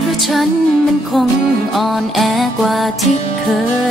เพราะฉันมันคงอนแอกว่าที่เค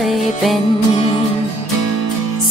ยเป็น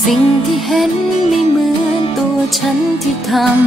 สิ่งที่เห็นไม่เหมือนตัวฉันที่ทำ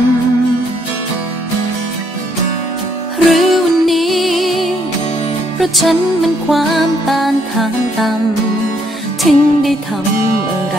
หรือวันนี้ เพราะฉันมันความต้านทานต่ำถึงได้ทำอะไร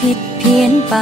ผิดเพี้ยนไป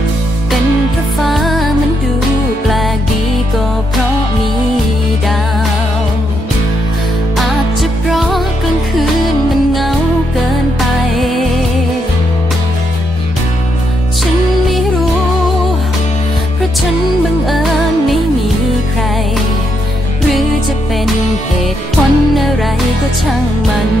ก็ช่างมัน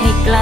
ให้ไกล